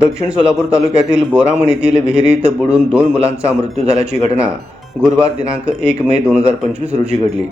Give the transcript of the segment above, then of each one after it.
दक्षिण सोलापूर तालुक्यातील बोरामणीतील विहिरीत बुडून दोन मुलांचा मृत्यू झाल्याची घटना गुरुवार दिनांक एक मे दोन हजार पंचवीस रोजी घडली.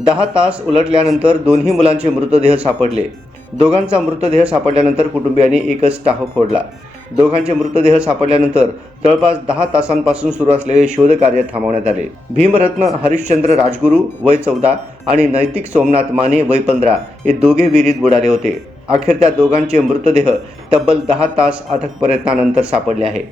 दहा तास उलटल्यानंतर दोन्ही मुलांचे मृतदेह सापडले. दोघांचा मृतदेह सापडल्यानंतर कुटुंबियांनी एकच टाह फोडला. दोघांचे मृतदेह सापडल्यानंतर जवळपास दहा तासांपासून सुरू असलेले शोधकार्य थांबवण्यात आले. भीमरत्न हरिश्चंद्र राजगुरू वय चौदा आणि नैतिक सोमनाथ माने वय पंधरा हे दोघे विहिरीत बुडाले होते. अखेर त्या दोघांचे मृतदेह तब्बल दहा तास अथक प्रयत्नानंतर सापडले आहे.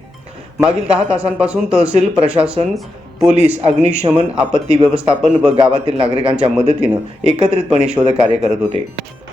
मागील दहा तासांपासून तहसील प्रशासन पोलीस अग्निशमन आपत्ती व्यवस्थापन व गावातील नागरिकांच्या मदतीनं एकत्रितपणे शोधकार्य करत होते.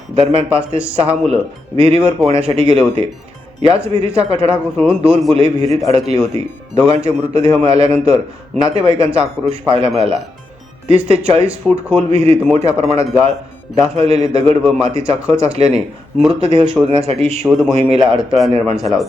दरम्यान पाच ते सहा मुलं विहिरीवर पोहण्यासाठी गेले होते. याच विहिरीचा कठडा कोसळून दोन मुले विहिरीत अडकली होती. दोघांचे मृतदेह मिळाल्यानंतर नातेवाईकांचा आक्रोश पाहायला मिळाला. तीस ते चाळीस फूट खोल विहिरीत मोठ्या प्रमाणात गाळ ढासळलेले दगड व मातीचा खच असल्याने मृतदेह शोधण्यासाठी शोध मोहिमेला अडथळा निर्माण झाला होता.